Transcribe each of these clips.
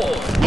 Four.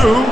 two,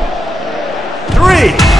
three.